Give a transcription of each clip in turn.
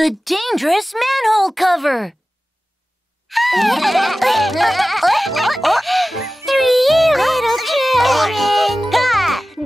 the dangerous manhole cover. Three little children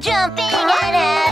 jumping and having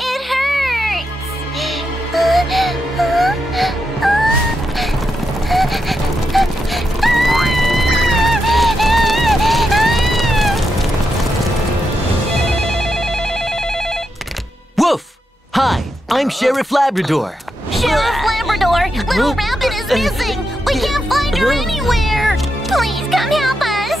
I'm Sheriff Labrador. Sheriff Labrador, little rabbit is missing. We can't find her anywhere. Please come help us.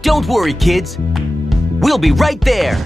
Don't worry, kids. We'll be right there.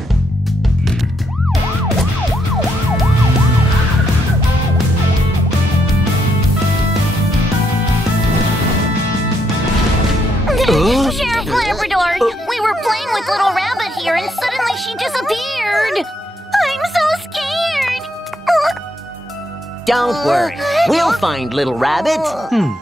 Sheriff Labrador, we were playing with little rabbit here and suddenly she disappeared. Don't worry. We'll find Little Rabbit. Hmm.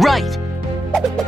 Right.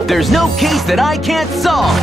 There's no case that I can't solve.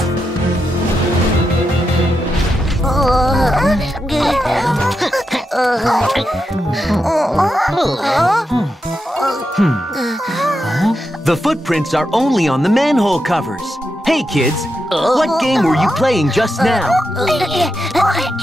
Hmm. The footprints are only on the manhole covers. Hey, kids, what game were you playing just now?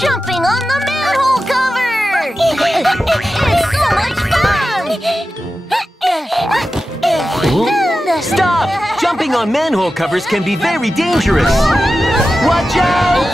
Jumping on the manhole cover! it's so much fun! Stop! Jumping on manhole covers can be very dangerous. Watch out!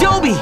Dobie!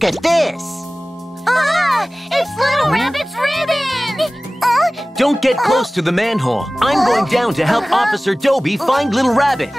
Look at this. Ah, it's Little Rabbit's ribbon! Uh, Don't get uh, close to the manhole. I'm going uh, down to help uh, Officer Dobie find Little Rabbit.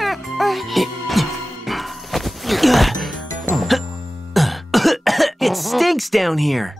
It stinks down here.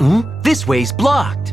Hmm? This way's blocked.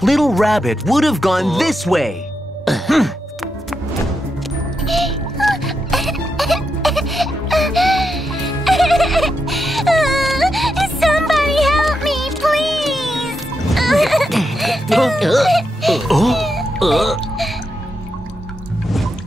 Little Rabbit would have gone this way.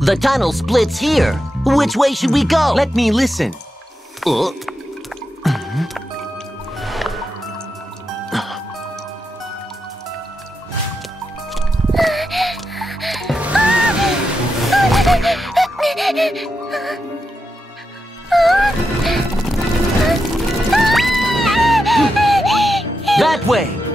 The tunnel splits here. Which way should we go? Let me listen. Uh.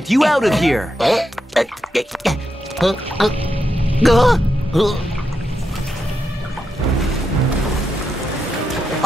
Get you out of here.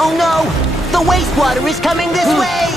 Oh no! The wastewater is coming this way!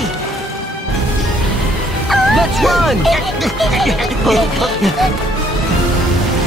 Let's run!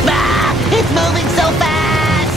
Ah, it's moving so fast!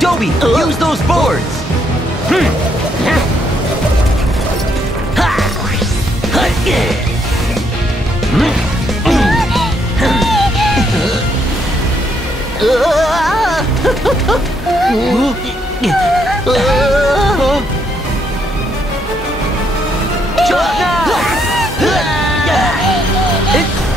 Dobie, use those boards. Jump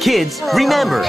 Kids, remember,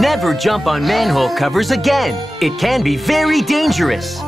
never jump on manhole covers again. It can be very dangerous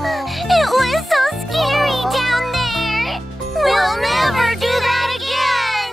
was so scary down there! We'll, we'll never do that again!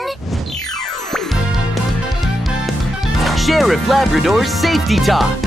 Sheriff Labrador's Safety Talk!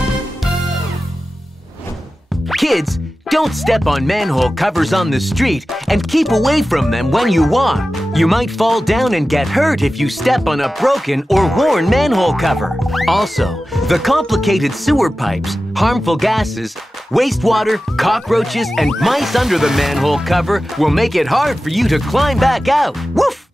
Kids, don't step on manhole covers on the street and keep away from them when you walk. You might fall down and get hurt if you step on a broken or worn manhole cover. Also, the complicated sewer pipes, harmful gases, wastewater, cockroaches, and mice under the manhole cover will make it hard for you to climb back out. Woof!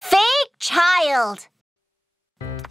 Fake child.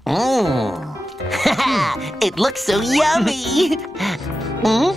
Mmm. it looks so yummy. Hmm?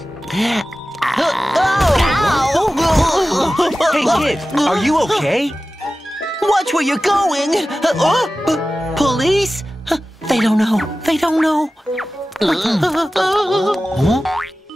Oh! Hey, kid, are you okay? Watch where you're going. Uh, oh, uh, police? They don't know. They don't know.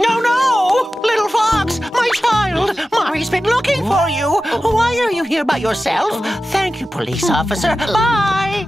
No, no! Little fox, my child! Mommy's been looking for you! Why are you here by yourself? Thank you, police officer. Bye!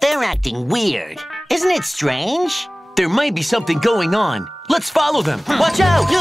They're acting weird. Isn't it strange? There might be something going on. Let's follow them. Watch out! All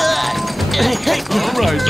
right.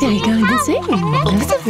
They're going to say.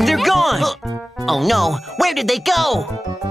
They're gone! Oh no, where did they go?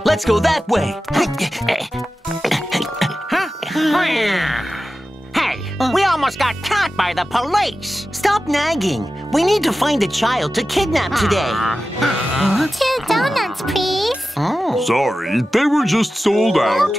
Let's go that way. Hey, we almost got caught by the police. Stop nagging. We need to find a child to kidnap today. Two donuts, please. Sorry, they were just sold out.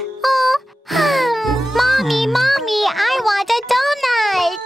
Oh, mommy, mommy, I want a donut.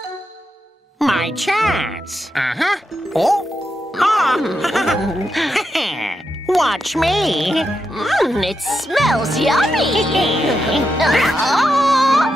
My chance. Uh-huh. Oh. Watch me. Mmm, it smells yummy.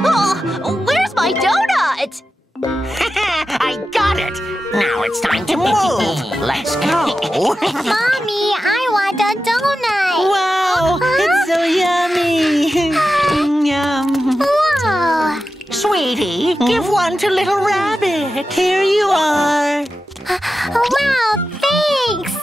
oh, where's my donut? I got it. Now it's time to move. Let's go. Mommy, I want a donut. Wow, uh-huh. it's so yummy. Mm, yum. Whoa. Sweetie, give one to little rabbit. Here you are. Wow, thanks.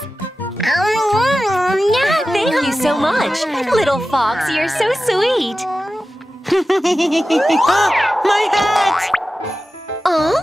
Um, yummy. Thank you so much. Little Fox, you're so sweet. My hat. Oh,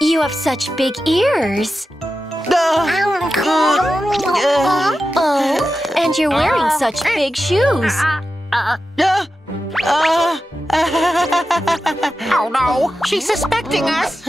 you have such big ears. Uh, Oh, and you're wearing such big shoes. uh, uh, Oh no, she's suspecting us.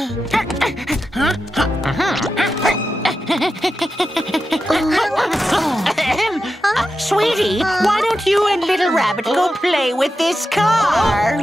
Sweetie, why don't you and little rabbit go play with this car?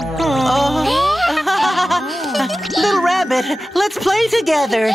Little rabbit, let's play together.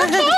Okay.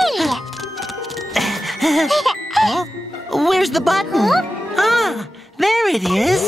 Where's the button? Ah, there it is.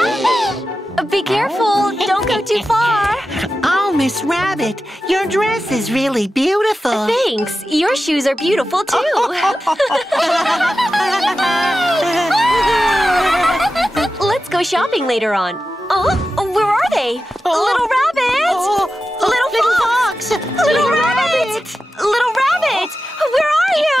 Be careful, don't go too far. Oh, Miss Rabbit, your dress is really beautiful. Thanks, your shoes are beautiful too. Let's go shopping later on. Oh, where are they? Oh. Little rabbit! Oh, Little, little fox! fox! Little rabbit! Little rabbit! Where are you?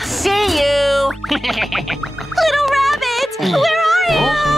See you. Little rabbit! Where are you? Oh.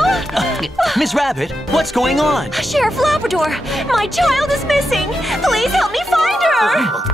Miss Rabbit, what's going on? Sheriff Labrador, my child is missing. Please help me find her.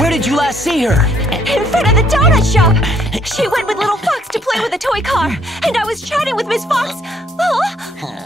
Where did you last see her? In front of the donut shop. She went with Little Fox to play with a toy car, and I was chatting with Miss Fox.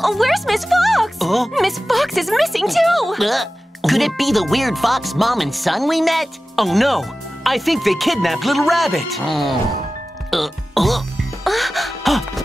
Oh, where's Miss Fox? Oh. Miss Fox is missing too. Uh, could it be the weird fox mom and son we met? Oh no, I think they kidnapped Little Rabbit. Uh, uh,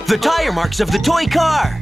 The tire marks of the toy car.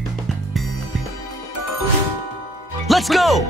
Let's go!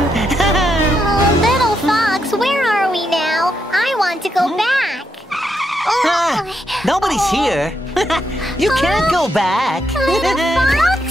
Oh, little fox, where are we now? I want to go back. ah, Oh, nobody's here. you can't go back. little fox?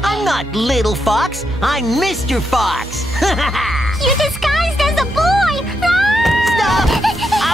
I'm not Little Fox. I'm Mr. Fox. You're disguised as a boy.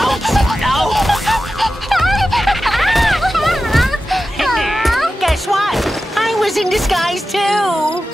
Guess what? I was in disguise too.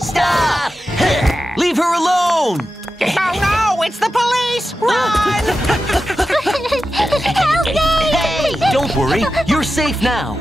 Stop! Leave her alone! Oh no, it's the police! Run! Help me! Hey! Don't worry, you're safe now.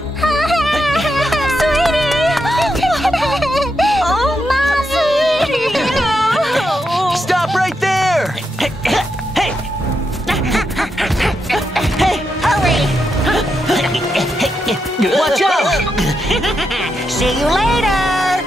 Ah!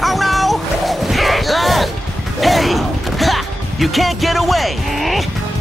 Oh no! Hey! You can't get away!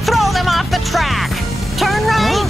Throw them off the track! Turn right!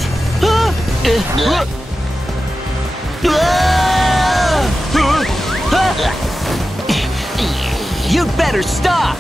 You'd better stop!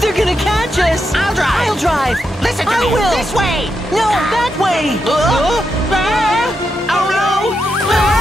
They're gonna catch us! I'll drive! I'll drive! Listen to I me! will! This way! No, that way! Ah! Oh no! Ah!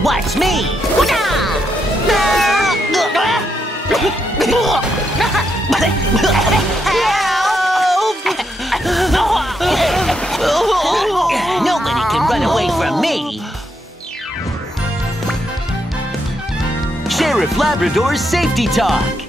Watch me! Nobody can run away from me! Sheriff Labrador's Safety Talk.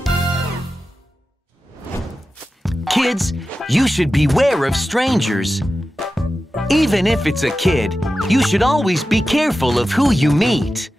Kids, you should beware of strangers. Even if it's a kid, you should always be careful of who you meet.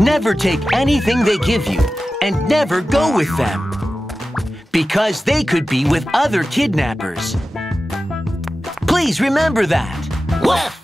Never take anything they give you and never go with them. Because they could be with other kidnappers. Please remember that. Woof!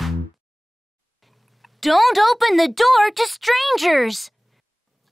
Don't open the door to strangers.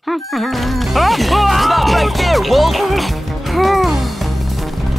Stop right there, Wolf!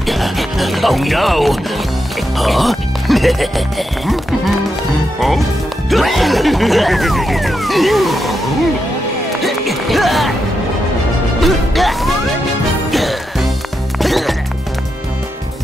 Oh no! Huh?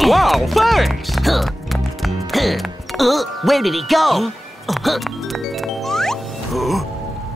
Wow, thanks! Uh, where did he go?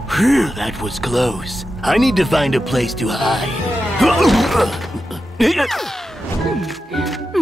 Phew, that was close. I need to find a place to hide.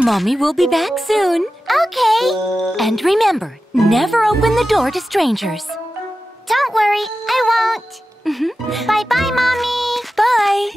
Mommy will be back soon. Okay. And remember, never open the door to strangers. Don't worry, I won't. Mm-hmm. Bye-bye, Mommy. Bye.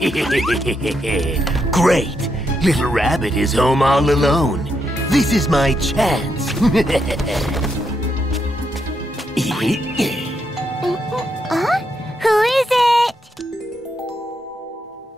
Great! Little Rabbit is home all alone. This is my chance. Huh? Who is it?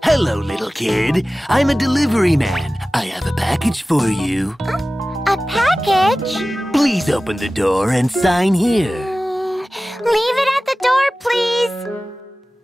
Hello, little kid. I'm a delivery man. I have a package for you. A package? Please open the door and sign here. Mm, Leave it at the door, please.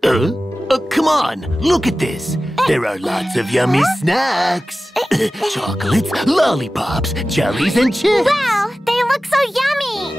Uh, uh, come on, look at this. There are lots of yummy snacks. Chocolates, lollipops, jellies, and chips. Wow, they look so yummy.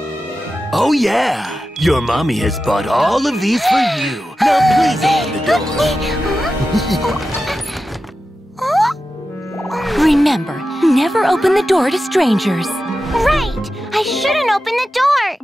Oh, yeah. Your mommy has bought all of these for you. Now, please open the door. Remember, never open the door to strangers. Right, I shouldn't open the door.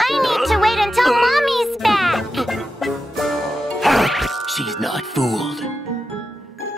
I need to wait until Mommy's back. She's not fooled.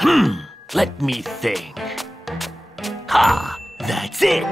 Hmm, let me think. Ha, that's it.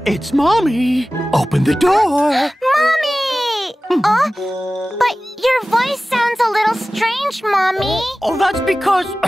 it's mommy. Open the door. Mommy! Oh, but your voice sounds a little strange, Mommy. Oh, that's because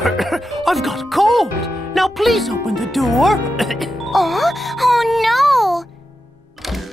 I've got a cold. Now please open the door. Oh, oh no!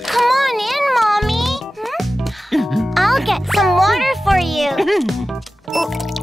Come on in, Mommy. Hmm? I'll get some water for you. Here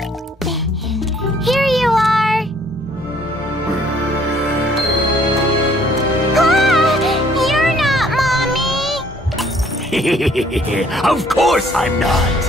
of course I'm not.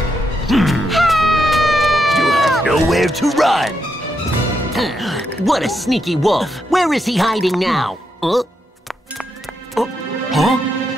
Hmm. You have nowhere to run. What a sneaky wolf! Where is he hiding now? Uh, Huh?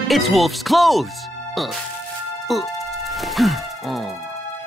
It's Wolf's clothes.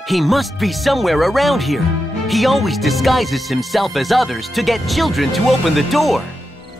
He must be somewhere around here. He always disguises himself as others to get children to open the door.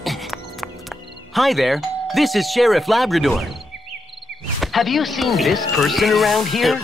Hi there. This is Sheriff Labrador. Have you seen this person around here?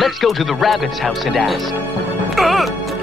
Let's go to the rabbit's house and ask.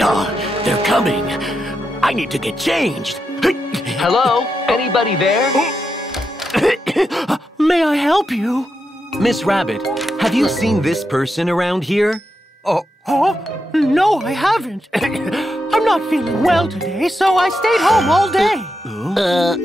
Ah, they're coming. I need to get changed. Hello? Anybody there? May I help you? Miss Rabbit, have you seen this person around here? Oh, oh? No, I haven't. I'm not feeling well today, so I stayed home all day. uh,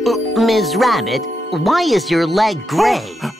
Ms. Rabbit, why is your leg gray?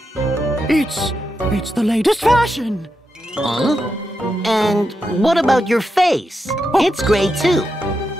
It's it's the latest fashion. Huh? And what about your face? It's gray too.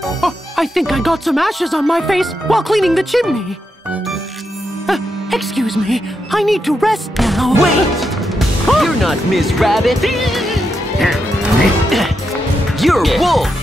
Oh, I think I got some ashes on my face while cleaning the chimney. Uh, excuse me, I need to rest now. Wait! You're not Miss Rabbit. You're Wolf.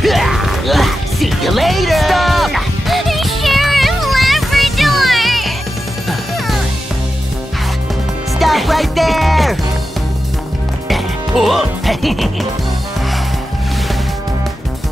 See you later! Stop! Stop right there!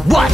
What?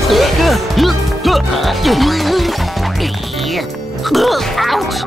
Ouch!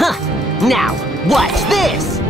Huh. Now, watch this!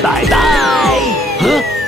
Bye-bye!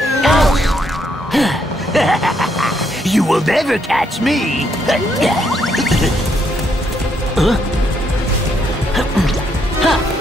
Never catch me!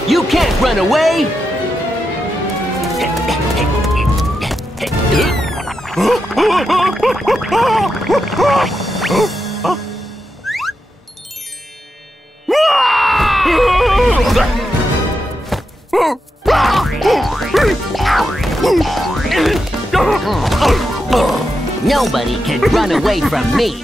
You can't run away! Nobody can run away from me!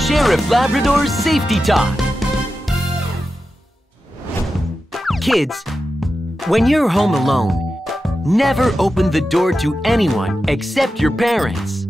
Sheriff Labrador's Safety Talk. Kids, when you're home alone, never open the door to anyone except your parents.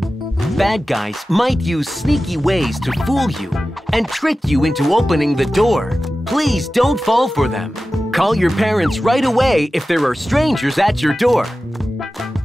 Bad guys might use sneaky ways to fool you and trick you into opening the door. Please don't fall for them. Call your parents right away if there are strangers at your door.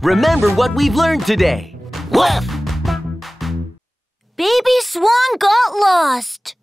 Remember what we've learned today. Woof! Baby Swan got lost.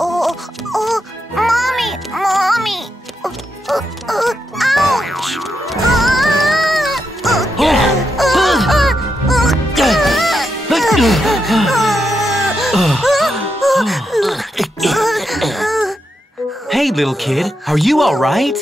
Oh, oh, mommy, mommy. Oh, oh, ouch. Hey, little kid, are you all right?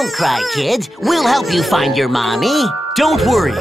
Don't cry, kids. We'll help you find your mommy. Don't worry.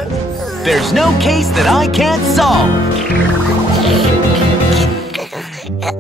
There's no case that I can't solve.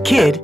Kid,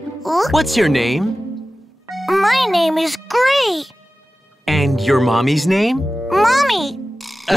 what's your name? My name is Gray. And your mommy's name? Mommy.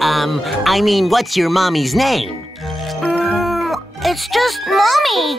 Um, I mean, what's your mommy's name? Mm, it's just Mommy.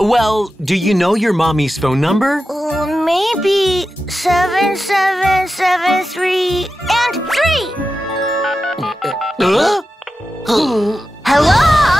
Well, do you know your mommy's phone number? Uh, maybe seven, seven, seven, three, and three. Huh? Hello.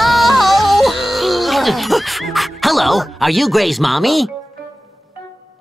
Hello, are you Gray's mommy?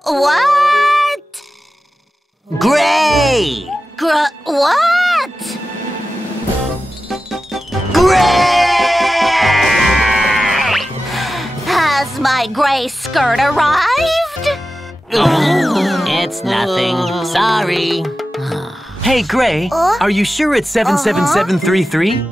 what? Gray! Gr- what? Has my gray skirt arrived? It's nothing. Sorry. Hey, Gray, Uh? are you sure it's 77733?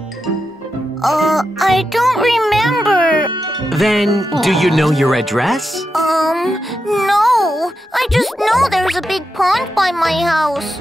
Uh, I don't remember. Then, do you know your address? Um, no. I just know there's a big pond by my house.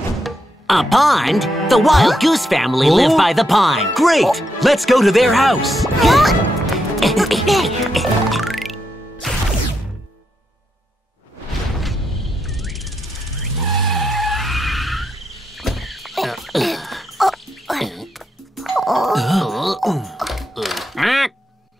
A pond? The Wild Goose family live Oh. by the pond. Great! Let's go to their house.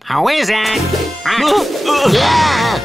How is it? Yeah!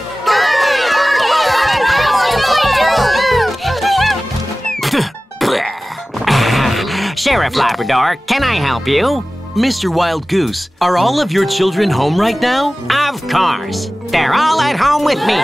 Sheriff Labrador, can I help you? Mr. Wild Goose, are all of your children home right now? Of course. They're all at home with me.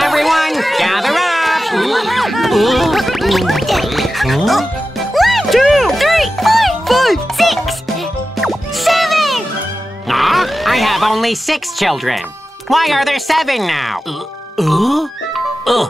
Everyone, gather up. One, two, three, four, five, six, seven. Aw, I have only six children. Why are there seven now? Uh, uh,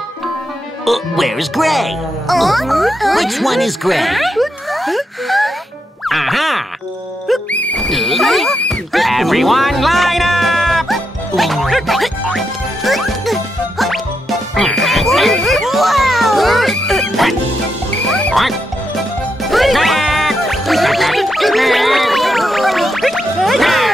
uh. where's Gray? Uh, Which one is Gray? Aha! Everyone line up!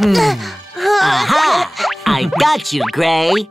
Wait! Hmm. Uh-huh. Aha! I got you, Gray.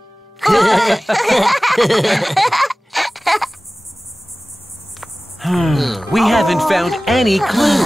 Hmm. We haven't found any clue.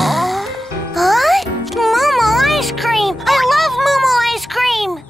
Huh? Moo Moo ice cream! I love Moo Moo ice cream!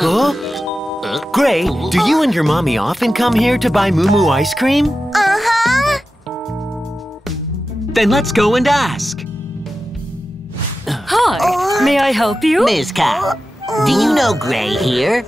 Huh? Gray, do you and your mommy often come here to buy Moo Moo ice cream? Uh-huh. Then let's go and ask. Hi, may I help you? Ms. Cow, do you know Gray here?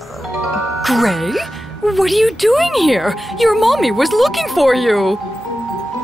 Gray? What are you doing here? Your mommy was looking for you.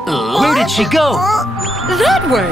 Where did she go? That way.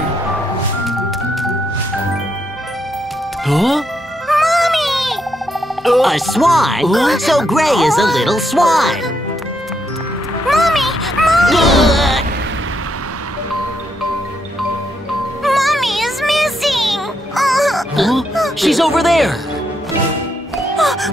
Huh? Mommy! A swan? So Gray is a little swan. She's over there.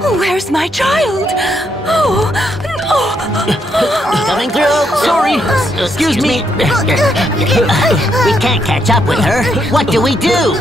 Oh, where's my child? Oh, oh. Coming through. Sorry. Excuse me. we can't catch up with her. What do we do?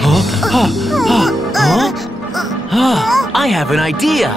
Huh? Huh? I have an idea.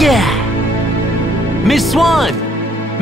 Yeah. Miss Swan!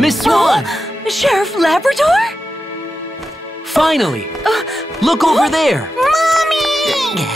Miss Swan! Sheriff Labrador? Finally! Uh, Look over there! Mommy!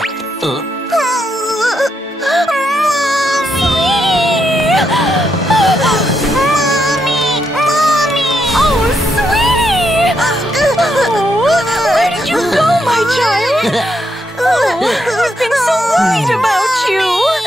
Mommy! Mommy! Oh, sweetie! Oh, where did you go, my child? Oh, we've been so worried about you.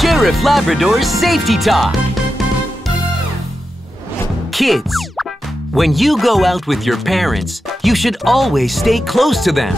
Sheriff Labrador's Safety Talk. Kids, when you go out with your parents, you should always stay close to them.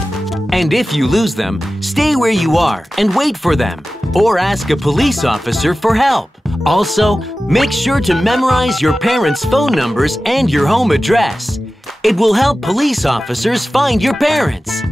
And if you lose them, stay where you are and wait for them. Or ask a police officer for help. Also, make sure to memorize your parents' phone numbers and your home address. It will help police officers find your parents.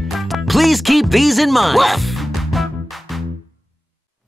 Please keep these in mind.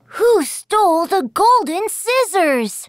Who stole the golden scissors?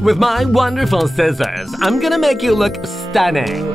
With my wonderful scissors, I'm gonna make you look stunning.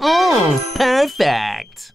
Mm, perfect.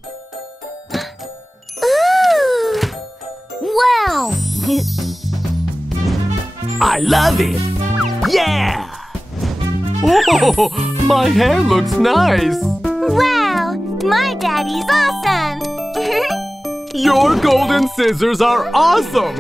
Ooh! Wow! I love it. Yeah. Oh, my hair looks nice. Wow! My daddy's awesome! Your golden scissors are awesome.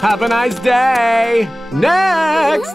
Have a nice day. Next.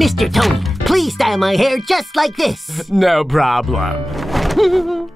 Mr. Tony, please style my hair just like this. No problem.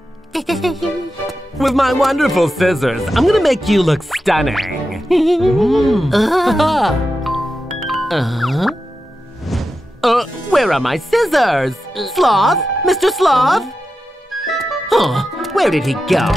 With my wonderful scissors, I'm gonna make you look stunning. uh, uh, where are my scissors? Sloth? Mr. Sloth? Huh, where did he go?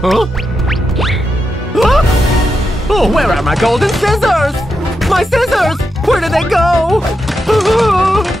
Huh? Huh? Oh, where are my golden scissors? My scissors! Where did they go?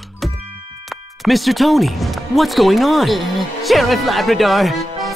Mr. Tony, what's going on? Sheriff Labrador,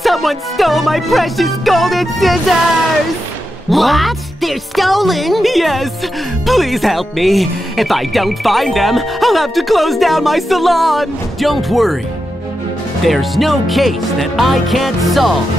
someone stole my precious golden scissors! What? They're stolen? Yes, please help me. If I don't find them, I'll have to close down my salon. Don't worry. There's no case that I can't solve.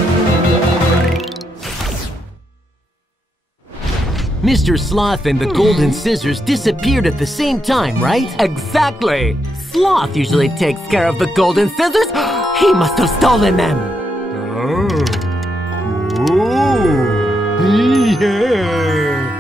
Mr. Sloth and the golden scissors disappeared at the same time, right? Exactly. Sloth usually takes care of the golden scissors. he must have stolen them. Oh, yeah!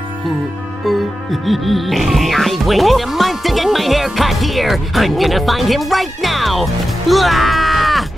I waited a month to get my hair cut here. I'm gonna find him right now. Ah!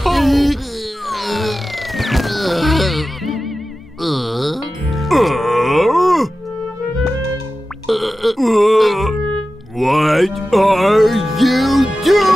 What are you doing?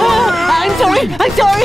I'm sorry! I'm sorry!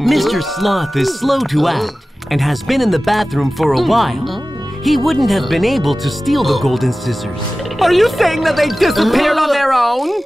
Mr. Sloth is slow to act and has been in the bathroom for a while. He wouldn't have been able to steal the golden scissors. Are you saying that they disappeared on their own?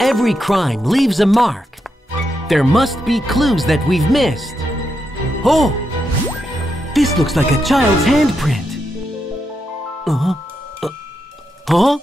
Every crime leaves a mark. There must be clues that we've missed. Oh! This looks like a child's handprint. Uh, uh, huh?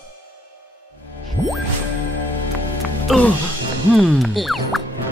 Hmm.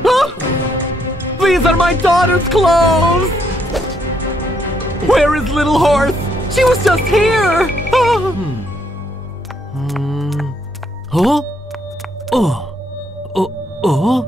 Huh? These are my daughter's clothes! Where is Little Horse? She was just here! Ah. Hmm. Huh? Oh. Oh. Oh.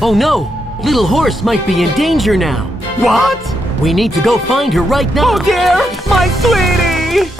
Oh no! Little Horse might be in danger now. What? We need to go find her right now. Oh dear! My sweetie!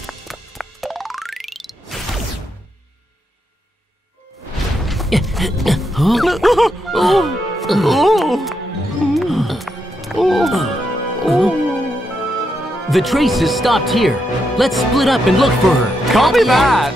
The trace is stopped here. Let's split up and look for her. Copy that!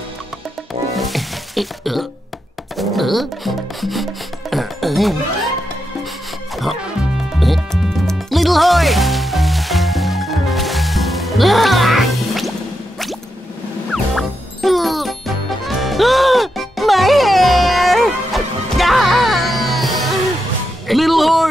Little horse! Ah! Ah!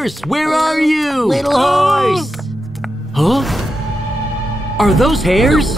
Horse, where are you? Little horse! Huh? Are those hairs?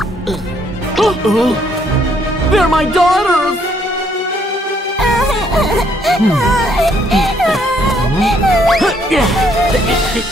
Oh, uh-huh. they're my daughters! Hmm.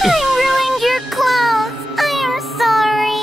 I ruined your clothes. I am sorry.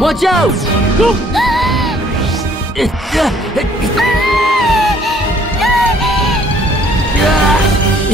Watch out!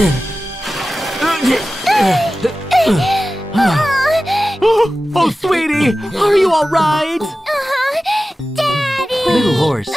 Ah! Ah! Oh, sweetie, are you all right? Daddy. Little Horse,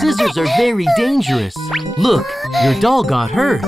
scissors are very dangerous. Look, your doll got hurt.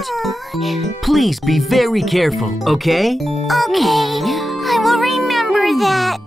Please be very careful, okay? Okay, I will remember that.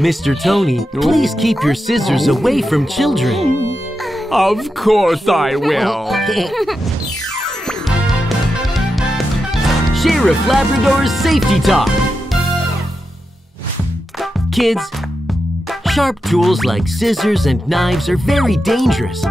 Mr. Tony, please keep your scissors away from children. Of course I will. Sheriff Labrador's Safety Talk. Kids, sharp tools like scissors and knives are very dangerous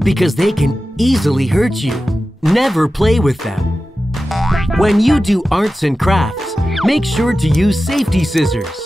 because they can easily hurt you. Never play with them. When you do arts and crafts, make sure to use safety scissors.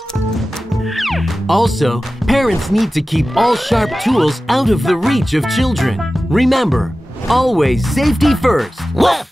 Also, parents need to keep all sharp tools out of the reach of children. Remember, always safety first. Woof!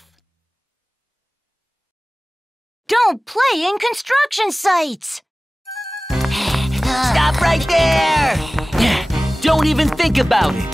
Don't play in construction sites. Stop right there! Don't even think about it.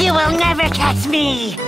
You will never catch me!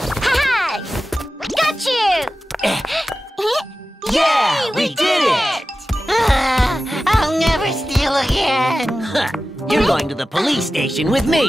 Ha ha! Got you! Yeah, we did You're going to the police station with me.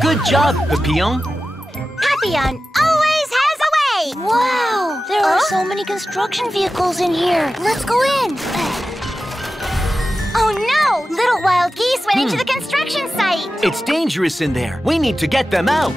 Good job, Papillon. Papillon always has a way! Wow, there are so many construction vehicles in here. Let's go in. Oh no! Little wild geese went into hmm. the construction site. It's dangerous in there. We need to get them out.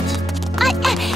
This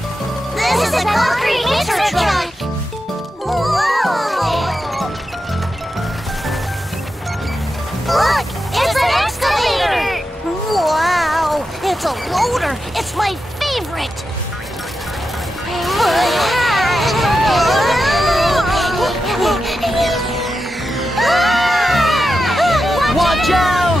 Watch out!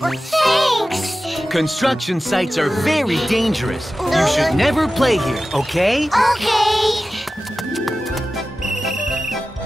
Thanks! Construction sites are very dangerous. You should never play here, okay? Okay!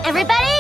Everybody,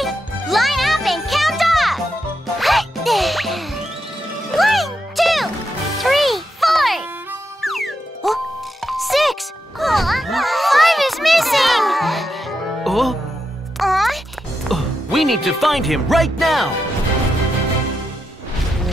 to find him right now.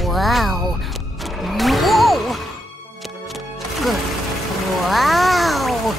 Wow. Whoa. Wow.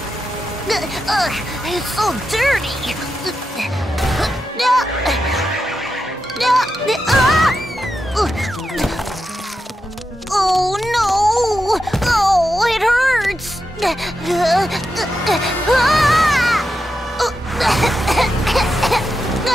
Ugh, it's so dirty. Oh no! Oh, it hurts!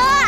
What's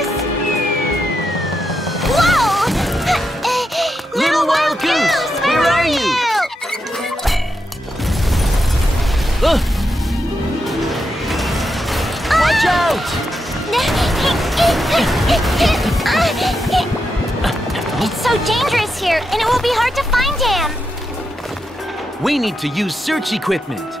We need to use search equipment.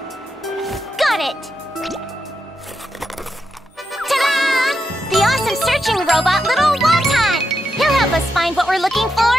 Got it! Ta-da! The awesome searching robot, Little Wonton! He'll help us find what we're looking for.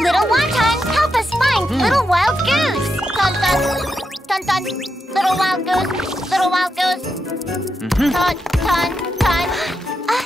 Little Wonton, help us find hmm. Little Wild Goose! Dun dun! Dun dun! Little Wild Goose! Little Wild Goose! Mm-hmm. Dun dun dun! Ah.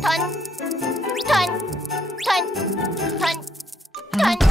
Dun! Dun! Dun! Dun! Hmm.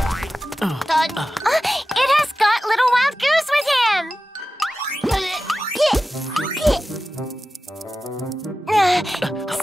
Dun! Ah, it has got Little Wild Goose with him! Uh,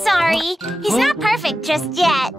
sorry, he's not perfect just yet.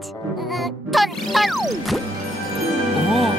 Dun.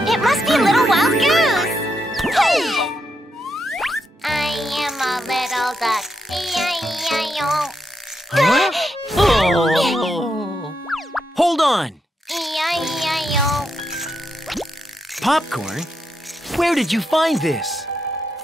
It must be Little Wild Goose! I am a little duck. E-I-E-I-O. Huh? Oh. Hold on. E-I-E-I-O. Popcorn? Where did you find this?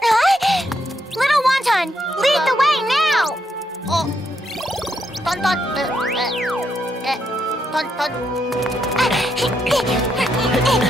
Huh? Little Wonton, lead the way now! Oh. Uh, uh, uh.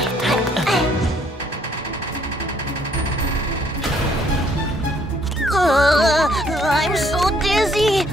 Uh, I'm so dizzy.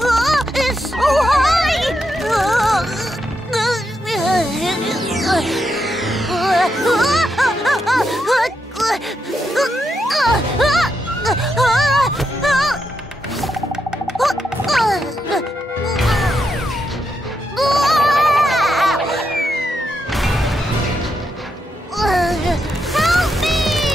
Uh, it's so high.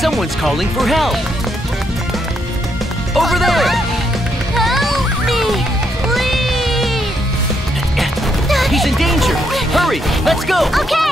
Someone's calling for help. Over there! Hurry, let's go! Okay!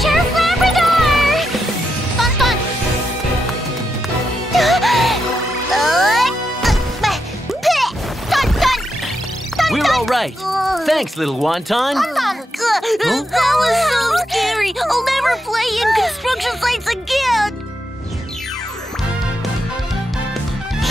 Sheriff Labrador! We're all right. Thanks, little wonton. That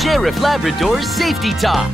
Sheriff Labrador's Safety Talk.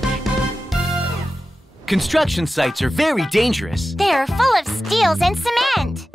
Construction sites are very dangerous. They're full of steels and cement.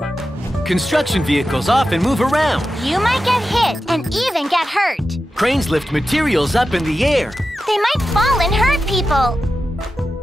Construction vehicles often move around. You might get hit and even get hurt. Cranes lift materials up in the air. They might fall and hurt people.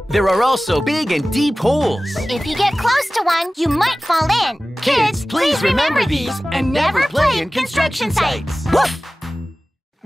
There are also big and deep holes. If you get close to one, you might fall in. Kids, please remember these and never play in construction sites.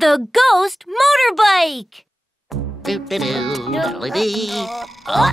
The ghost motorbike. Oh,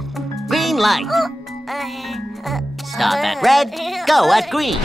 green light. Uh, Stop uh, at red, go at green.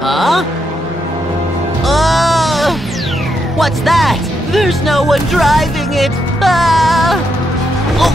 Huh? Oh! What's that? There's no one driving it. Ah! Oh!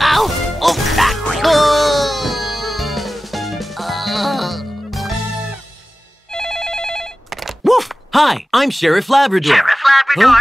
Ow! Oh! Ah! Oh! Hi, I'm Sheriff Labrador. Sheriff Labrador.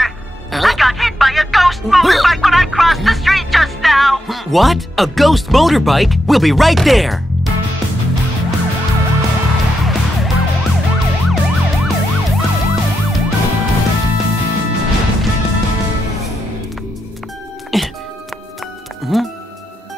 I got hit by a ghost motorbike when I crossed the street just now. What? A ghost motorbike? We'll be right there.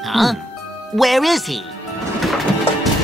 Huh? Where is he?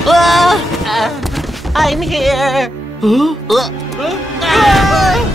Ah! Uh, I'm here. Uh,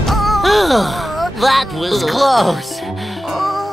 ah! that was close.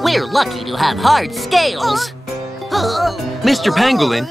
We're lucky to have hard scales. Mr. Pangolin,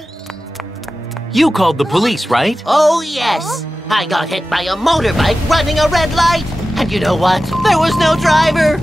you called the police, right? Oh, yes. I got hit by a motorbike running a red light. And you know what? There was no driver.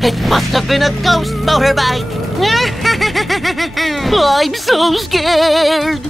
It must have been a ghost motorbike. I'm so scared.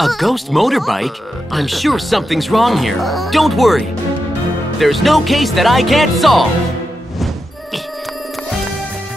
A ghost motorbike? I'm sure something's wrong here. Don't worry. There's no case that I can't solve.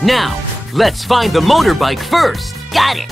Now, let's find the motorbike first. Got it.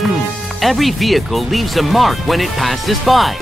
Hmm. Every vehicle leaves a mark when it passes by.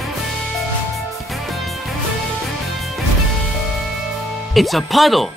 It's a puddle.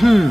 Hmm.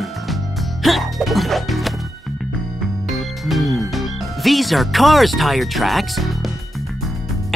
hmm. These are cars' tire tracks.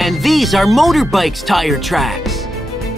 And these are motorbikes' tire tracks.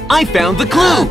I found the clue.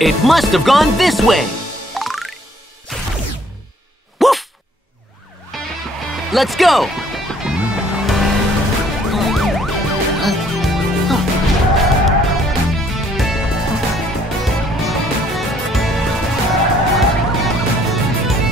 It must have gone this way. Woof! Let's go!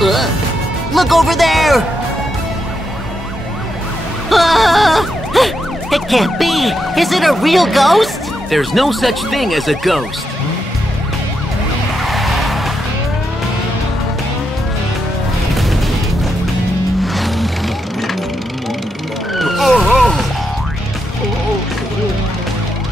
Uh, look over there! It can't be! Is it a real ghost? There's no such thing as a ghost.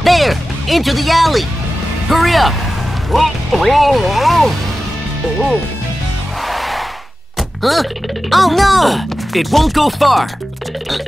There! Into the alley! Hurry up! Huh? Oh no! Uh, it won't go far. Uh,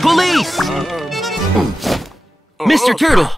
Police! Mr. Turtle,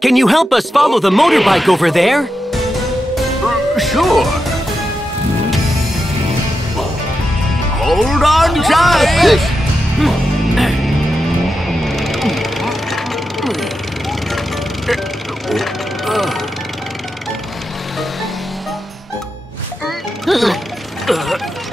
can you help us follow the motorbike over there? Sure. Hold on tight!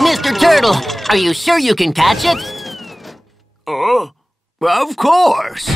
Mr. Turtle, are you sure you can catch it? Oh, of course.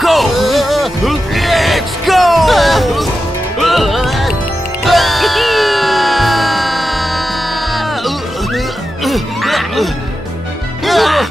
Go! Let's go!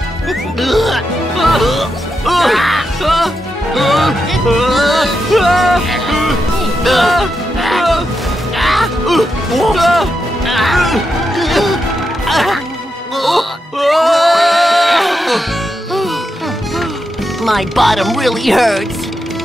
My bottom really hurts.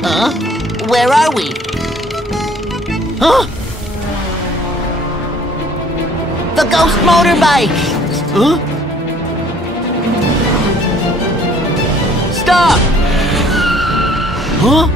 Huh? Where are we? Huh? The ghost motorbike! Huh? Huh?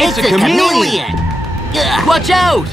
It's, a, chameleon. Watch out!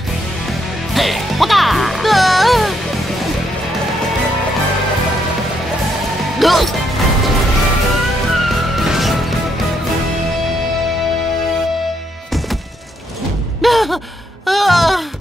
Ugh. Ah,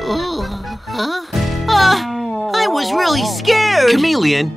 ooh, huh? Ah, I was really scared. Chameleon,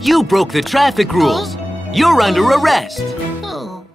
you broke the traffic rules. You're under oh. arrest. Oh.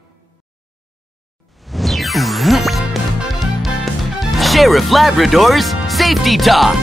Sheriff Labrador's Safety Talk.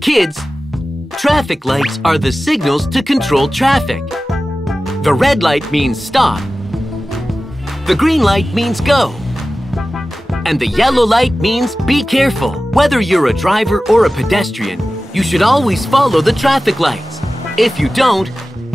Kids, traffic lights are the signals to control traffic. The red light means stop. The green light means go. And the yellow light means be careful. Whether you're a driver or a pedestrian, you should always follow the traffic lights. If you don't,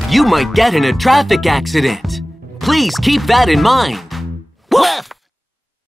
you might get in a traffic accident. Please keep that in mind. Woof!